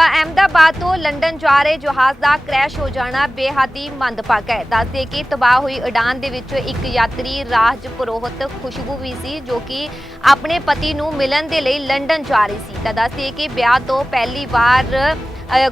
ਤਾਂ ਅਹਿਮਦਾਬਾਦ ਤੋਂ ਲੰਡਨ ਜਾ ਰਹੇ ਜਹਾਜ਼ ਦਾ ਕ੍ਰੈਸ਼ ਹੋ ਜਾਣਾ ਬੇਹੱਦ ਹੀ ਮੰਦਭਾਗਾ ਹੈ। ਦੱਸਦੇ ਕਿ ਤਬਾਹ ਹੋਈ ਉਡਾਨ ਦੇ ਵਿੱਚ ਇੱਕ ਯਾਤਰੀ ਰਾਜ ਪੁਰੋਹਿਤ ਖੁਸ਼ਬੂ ਵੀ ਸੀ, ਜੋ ਕਿ ਆਪਣੇ ਪਤੀ ਨੂੰ ਮਿਲਣ ਦੇ ਲਈ ਲੰਡਨ ਜਾ ਰਹੀ ਸੀ। ਤਾਂ ਦੱਸਦੇ ਕਿ ਵਿਆਹ ਤੋਂ ਪਹਿਲੀ ਵਾਰ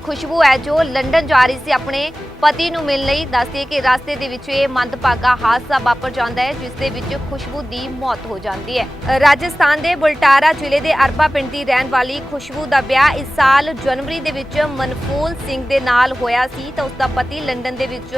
ਖੁਸ਼ਬੂ ਹੈ ਜੋ ਲੰਡਨ ਜਾ ਰਹੀ ਸੀ ਆਪਣੇ ਪਤੀ ਨੂੰ ਮਿਲਣ ਲਈ। ਦੱਸਦੇ ਕਿ ਰਸਤੇ ਦੇ ਵਿੱਚ ਇਹ ਮੰਦਭਾਗਾ ਹਾਦਸਾ ਵਾਪਰ ਜਾਂਦਾ ਹੈ, ਜਿਸ ਦੇ ਵਿੱਚ ਖੁਸ਼ਬੂ ਦੀ ਮੌਤ ਹੋ ਜਾਂਦੀ ਹੈ। ਰਾਜਸਥਾਨ ਦੇ ਬੁਲਟਾਰਾ ਜ਼ਿਲ੍ਹੇ ਦੇ ਅਰਬਾ ਪਿੰਡ ਦੀ ਰਹਿਣ ਵਾਲੀ ਖੁਸ਼ਬੂ ਦਾ ਵਿਆਹ ਇਸ ਸਾਲ ਜਨਵਰੀ ਦੇ ਵਿੱਚ ਮਨਫੂਲ ਸਿੰਘ ਦੇ ਨਾਲ ਹੋਇਆ ਸੀ ਤਾਂ ਉਸ ਦਾ ਪਤੀ ਲੰਡਨ ਦੇ ਵਿੱਚ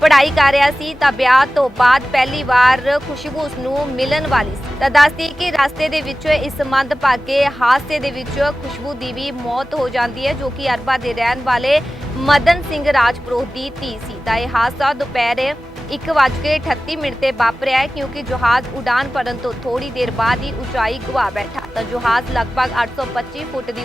ਪੜ੍ਹਾਈ ਕਰ ਰਿਹਾ ਸੀ। ਤਾਂ ਵਿਆਹ ਤੋਂ ਬਾਅਦ ਪਹਿਲੀ ਵਾਰ ਖੁਸ਼ਬੂ ਉਸ ਨੂੰ ਮਿਲਣ ਵਾਲੀ ਸੀ। ਤਾਂ ਦੱਸਦੀ ਕਿ ਰਸਤੇ ਦੇ ਵਿੱਚ ਇਸ ਮੰਦ ਮੰਦਭਾਗੇ ਹਾਦਸੇ ਦੇ ਵਿੱਚ ਖੁਸ਼ਬੂ ਦੀ ਵੀ ਮੌਤ ਹੋ ਜਾਂਦੀ ਹੈ, ਜੋ ਕਿ ਅਰਬਾ ਦੇ ਰਹਿਣ ਵਾਲੇ ਮਦਨ ਸਿੰਘ ਰਾਜਪੁਰੋਹ ਦੀ ਧੀ ਸੀ। ਤਾਂ ਇਹ ਹਾਦਸਾ ਦੁਪਹਿਰ 1:38 ਮਿੰਟ ਤੇ ਵਾਪਰਿਆ ਹੈ ਕਿਉਂਕਿ ਜਹਾਜ਼ ਉਡਾਨ ਭਰਨ ਤੋਂ ਥੋੜੀ ਦੇਰ ਬਾਅਦ ਹੀ ਉਚਾਈ ਗਵਾ ਬੈਠਾ। ਤਾਂ ਜਹਾਜ਼ ਲਗਭਗ 825 ਫੁੱਟ ਦੀ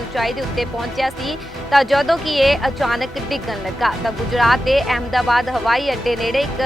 ਉਚਾਈ ਦੇ ਉੱਤੇ ਪਹੁੰਚਿਆ ਸੀ, ਤਾਂ ਜਦੋਂ ਕਿ ਇਹ ਅਚਾਨਕ ਡਿੱਗਣ ਲੱਗਾ। ਤਾਂ ਗੁਜਰਾਤ ਦੇ ਅਹਿਮਦਾਬਾਦ ਹਵਾਈ ਅੱਡੇ ਨੇੜੇ ਇੱਕ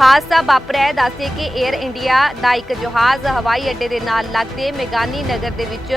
ਹਾਦਸਾ ਵਾਪਰਿਆ ਹੈ। ਦੱਸਦੇ ਕਿ 에ਅਰ ਇੰਡੀਆ ਦਾ ਇੱਕ ਜਹਾਜ਼ ਹਵਾਈ ਅੱਡੇ ਦੇ ਨਾਲ ਲੱਗਦੇ ਮੇਗਾਨੀ ਨਗਰ ਦੇ ਵਿੱਚ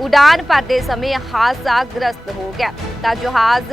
ਉਡਾਨ ਭਰਦੇ ਸਮੇਂ ਹਾਦਸਾ ਗ੍ਰਸਤ ਹੋ ਗਿਆ। ਤਾਂ ਜਹਾਜ਼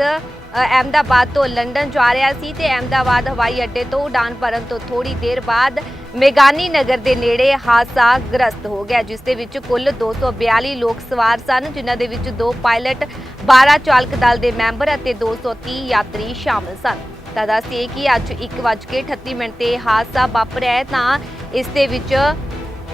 ਅਹਿਮਦਾਬਾਦ ਤੋਂ ਲੰਡਨ ਜਾ ਰਿਹਾ ਸੀ ਤੇ ਅਹਿਮਦਾਬਾਦ ਹਵਾਈ ਅੱਡੇ ਤੋਂ ਉਡਾਨ ਭਰਨ ਤੋਂ ਥੋੜੀ ਦੇਰ ਬਾਅਦ ਮੇਗਾਨੀ ਨਗਰ ਦੇ ਨੇੜੇ ਹਾਦਸਾ ਗ੍ਰਸਤ ਹੋ ਗਿਆ, ਜਿਸ ਦੇ ਵਿੱਚ ਕੁੱਲ 242 ਲੋਕ ਸਵਾਰ ਸਨ, ਜਿਨ੍ਹਾਂ ਦੇ ਵਿੱਚ ਦੋ ਪਾਇਲਟ 12 ਚਾਲਕ ਦਲ ਦੇ ਮੈਂਬਰ ਅਤੇ 230 ਯਾਤਰੀ ਸ਼ਾਮਲ ਸਨ। ਤਾਂ ਦੱਸਦੇ ਕਿ ਅੱਜ 1:38 ਮਿੰਟ ਤੇ ਹਾਦਸਾ ਵਾਪਰਿਆ ਹੈ, ਤਾਂ ਇਸ ਦੇ ਵਿੱਚ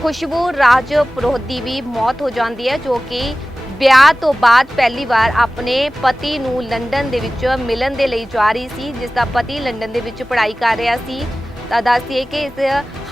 ਖੁਸ਼ਬੂ ਰਾਜ ਪੁਰੋਹਿਤ ਦੀ ਵੀ ਮੌਤ ਹੋ ਜਾਂਦੀ ਹੈ, ਜੋ ਕਿ ਵਿਆਹ ਤੋਂ ਬਾਅਦ ਪਹਿਲੀ ਵਾਰ ਆਪਣੇ ਪਤੀ ਨੂੰ ਲੰਡਨ ਦੇ ਵਿੱਚ ਮਿਲਣ ਦੇ ਲਈ ਜਾ ਰਹੀ ਸੀ, ਜਿਸ ਦਾ ਪਤੀ ਲੰਡਨ ਦੇ ਵਿੱਚ ਪੜ੍ਹਾਈ ਕਰ ਰਿਹਾ ਸੀ। ਤਾਂ ਦੱਸਦੀਏ ਕਿ ਇਸ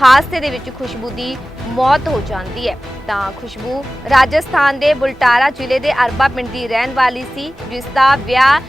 ਹਾਦਸੇ ਦੇ ਵਿੱਚ ਖੁਸ਼ਬੂ ਦੀ ਮੌਤ ਹੋ ਜਾਂਦੀ ਹੈ। ਤਾਂ ਖੁਸ਼ਬੂ ਰਾਜਸਥਾਨ ਦੇ ਬੁਲਟਾਰਾ ਜ਼ਿਲ੍ਹੇ ਦੇ ਅਰਬਾ ਪਿੰਡ ਦੀ ਰਹਿਣ ਵਾਲੀ ਸੀ, ਜਿਸ ਦਾ ਵਿਆਹ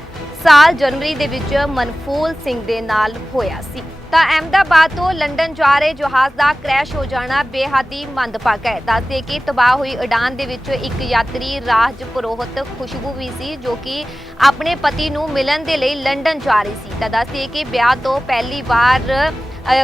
ਸਾਲ ਜਨਵਰੀ ਦੇ ਵਿੱਚ ਮਨਫੂਲ ਸਿੰਘ ਦੇ ਨਾਲ ਹੋਇਆ ਸੀ। ਤਾਂ ਅਹਿਮਦਾਬਾਦ ਤੋਂ ਲੰਡਨ ਜਾ ਰਹੇ ਜਹਾਜ਼ ਦਾ ਕ੍ਰੈਸ਼ ਹੋ ਜਾਣਾ ਬੇਹੱਦ ਹੀ ਮੰਦਭਾਗ ਹੈ। ਦੱਸਦੇ ਕਿ ਤਬਾਹ ਹੋਈ ਉਡਾਨ ਦੇ ਵਿੱਚ ਇੱਕ ਯਾਤਰੀ ਰਾਜ ਪੁਰੋਹਿਤ ਖੁਸ਼ਬੂ ਵੀ ਸੀ, ਜੋ ਕਿ ਆਪਣੇ ਪਤੀ ਨੂੰ ਮਿਲਣ ਦੇ ਲਈ ਲੰਡਨ ਜਾ ਰਹੀ ਸੀ। ਤਾਂ ਦੱਸਦੇ ਕਿ ਵਿਆਹ ਤੋਂ ਪਹਿਲੀ ਵਾਰ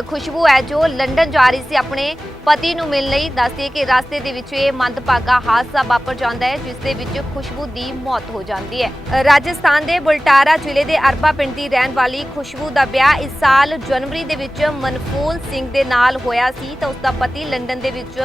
ਖੁਸ਼ਬੂ ਹੈ ਜੋ ਲੰਡਨ ਜਾ ਰਹੀ ਸੀ ਆਪਣੇ ਪਤੀ ਨੂੰ ਮਿਲਣ ਲਈ। ਦੱਸਦੇ ਕਿ ਰਸਤੇ ਦੇ ਵਿੱਚ ਇਹ ਮੰਦਭਾਗਾ ਹਾਦਸਾ ਵਾਪਰ ਜਾਂਦਾ ਹੈ, ਜਿਸ ਦੇ ਵਿੱਚ ਖੁਸ਼ਬੂ ਦੀ ਮੌਤ ਹੋ ਜਾਂਦੀ ਹੈ। ਰਾਜਸਥਾਨ ਦੇ ਬੁਲਟਾਰਾ ਜ਼ਿਲ੍ਹੇ ਦੇ ਅਰਬਾ ਪਿੰਡ ਦੀ ਰਹਿਣ ਵਾਲੀ ਖੁਸ਼ਬੂ ਦਾ ਵਿਆਹ ਇਸ ਸਾਲ ਜਨਵਰੀ ਦੇ ਵਿੱਚ ਮਨਫੂਲ ਸਿੰਘ ਦੇ ਨਾਲ ਹੋਇਆ ਸੀ ਤਾਂ ਉਸ ਦਾ ਪਤੀ ਲੰਡਨ ਦੇ ਵਿੱਚ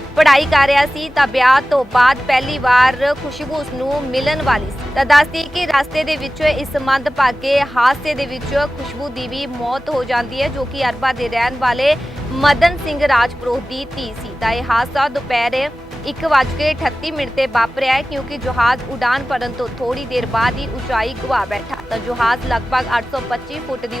ਪੜ੍ਹਾਈ ਕਰ ਰਿਹਾ ਸੀ ਤਾਂ ਵਿਆਹ ਤੋਂ ਬਾਅਦ ਪਹਿਲੀ ਵਾਰ ਖੁਸ਼ਬੂ ਉਸ ਨੂੰ ਮਿਲਣ ਵਾਲੀ ਸੀ। ਤਾਂ ਦੱਸਦੀ ਕਿ ਰਸਤੇ ਦੇ ਵਿੱਚ ਇਸ ਮੰਦਭਾਗੇ ਹਾਦਸੇ ਦੇ ਵਿੱਚ ਖੁਸ਼ਬੂ ਦੀ ਵੀ ਮੌਤ ਹੋ ਜਾਂਦੀ ਹੈ, ਜੋ ਕਿ ਅਰਬਾ ਦੇ ਰਹਿਣ ਵਾਲੇ ਮਦਨ ਸਿੰਘ ਰਾਜਪੁਰੋਹ ਦੀ ਧੀ ਸੀ। ਤਾਂ ਇਹ ਹਾਦਸਾ ਦੁਪਹਿਰ 1:38 ਮਿੰਟ ਤੇ ਵਾਪਰਿਆ ਹੈ ਕਿਉਂਕਿ ਜਹਾਜ਼ ਉਡਾਨ ਭਰਨ ਤੋਂ ਥੋੜੀ ਦੇਰ ਬਾਅਦ ਹੀ ਉਚਾਈ ਗਵਾ ਬੈਠਾ। ਤਾਂ ਜਹਾਜ਼ ਲਗਭਗ 825 ਫੁੱਟ ਦੀ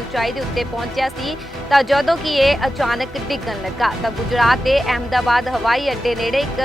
ਉਚਾਈ ਦੇ ਉੱਤੇ ਪਹੁੰਚਿਆ ਸੀ। ਤਾਂ ਜਦੋਂ ਕਿ ਇਹ ਅਚਾਨਕ ਡਿੱਗਣ ਲੱਗਾ। ਤਾਂ ਗੁਜਰਾਤ ਦੇ ਅਹਿਮਦਾਬਾਦ ਹਵਾਈ ਅੱਡੇ ਨੇੜੇ ਇੱਕ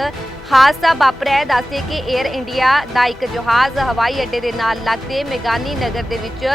ਹਾਦਸਾ ਵਾਪਰਿਆ ਹੈ। ਦੱਸਦੇ ਕਿ 에ਅਰ ਇੰਡੀਆ ਦਾ ਇੱਕ ਜਹਾਜ਼ ਹਵਾਈ ਅੱਡੇ ਦੇ ਨਾਲ ਲੱਗਦੇ ਮੇਗਾਨੀ ਨਗਰ ਦੇ ਵਿੱਚ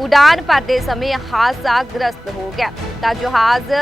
ਉਡਾਨ ਭਰਦੇ ਸਮੇਂ ਹਾਦਸਾ ਗ੍ਰਸਤ ਹੋ ਗਿਆ। ਤਾਂ ਜਹਾਜ਼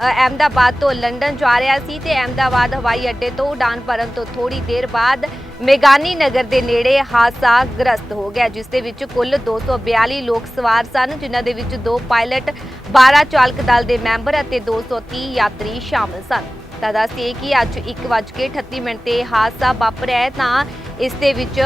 ਅਹਿਮਦਾਬਾਦ ਤੋਂ ਲੰਡਨ ਜਾ ਰਿਹਾ ਸੀ ਤੇ ਅਹਿਮਦਾਬਾਦ ਹਵਾਈ ਅੱਡੇ ਤੋਂ ਉਡਾਨ ਭਰਨ ਤੋਂ ਥੋੜੀ ਦੇਰ ਬਾਅਦ ਮੇਗਾਨੀ ਨਗਰ ਦੇ ਨੇੜੇ ਹਾਦਸਾ ਗ੍ਰਸਤ ਹੋ ਗਿਆ, ਜਿਸ ਦੇ ਵਿੱਚ ਕੁੱਲ 242 ਲੋਕ ਸਵਾਰ ਸਨ, ਜਿਨ੍ਹਾਂ ਦੇ ਵਿੱਚ ਦੋ ਪਾਇਲਟ 12 ਚਾਲਕ ਦਲ ਦੇ ਮੈਂਬਰ ਅਤੇ 230 ਯਾਤਰੀ ਸ਼ਾਮਲ ਸਨ। ਤਾਂ ਦੱਸਦੇ ਕਿ ਅੱਜ 1:38 ਮਿੰਟ ਤੇ ਹਾਦਸਾ ਵਾਪਰਿਆ ਤਾਂ ਇਸ ਦੇ ਵਿੱਚ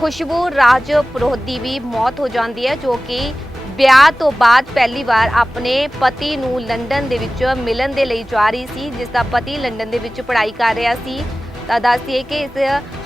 ਖੁਸ਼ਬੂ ਰਾਜ ਪੁਰੋਹਿਤ ਦੀ ਵੀ ਮੌਤ ਹੋ ਜਾਂਦੀ ਹੈ, ਜੋ ਕਿ ਵਿਆਹ ਤੋਂ ਬਾਅਦ ਪਹਿਲੀ ਵਾਰ ਆਪਣੇ ਪਤੀ ਨੂੰ ਲੰਡਨ ਦੇ ਵਿੱਚ ਮਿਲਣ ਦੇ ਲਈ ਜਾ ਰਹੀ ਸੀ, ਜਿਸ ਦਾ ਪਤੀ ਲੰਡਨ ਦੇ ਵਿੱਚ ਪੜ੍ਹਾਈ ਕਰ ਰਿਹਾ ਸੀ। ਤਾਂ ਦੱਸਦੀਏ ਕਿ ਇਸ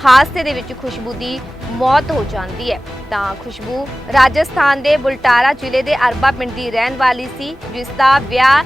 ਹਾਦਸੇ ਦੇ ਵਿੱਚ ਖੁਸ਼ਬੂ ਦੀ ਮੌਤ ਹੋ ਜਾਂਦੀ ਹੈ। ਤਾਂ ਖੁਸ਼ਬੂ ਰਾਜਸਥਾਨ ਦੇ ਬੁਲਟਾਰਾ ਜ਼ਿਲ੍ਹੇ ਦੇ ਅਰਬਾ ਪਿੰਡ ਦੀ ਰਹਿਣ ਵਾਲੀ ਸੀ, ਜਿਸ ਦਾ ਵਿਆਹ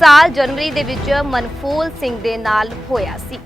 ਸਾਲ ਜਨਵਰੀ ਦੇ ਵਿੱਚ ਮਨਫੂਲ ਸਿੰਘ ਦੇ ਨਾਲ ਹੋਇਆ ਸੀ।